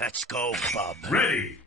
Let's go, Bub. Ready.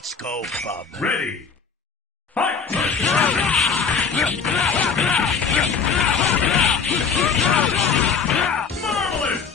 Let's go, Bub. Ready. Fight! Marvelous!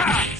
Air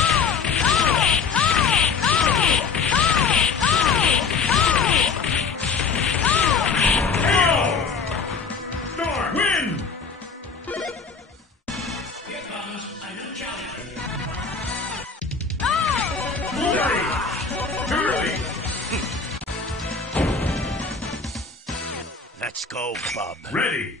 go, Bub. Ready.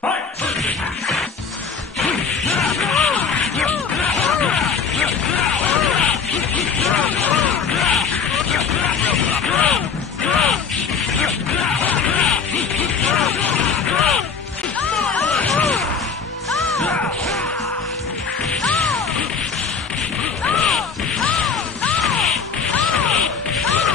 Fight!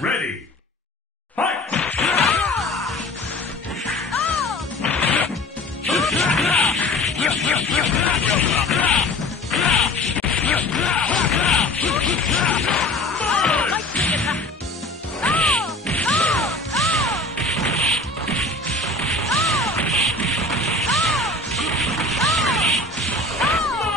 Ready!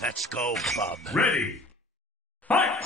Let's go, bub. Ready! Fight!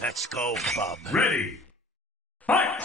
Let's go, Bob. Ready. Fight!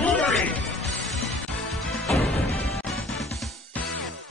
Wolverine!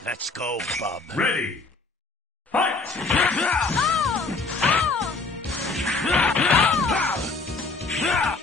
Let's go, bub. Ready! Fight! Oh, oh. Let's oh.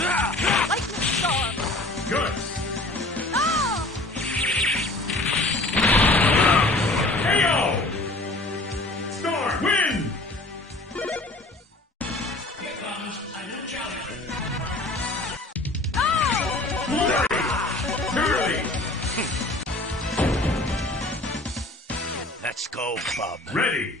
Go, bub. Ready!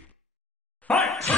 Fight!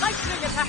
Lightning attack.